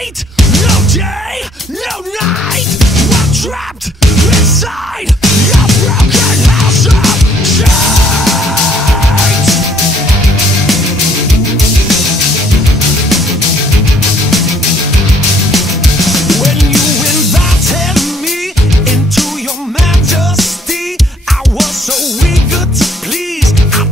no day, no night. I'm trapped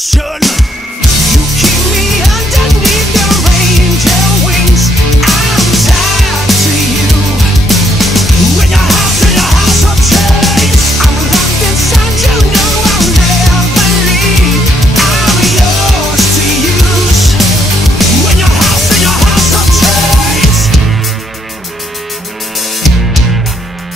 Passion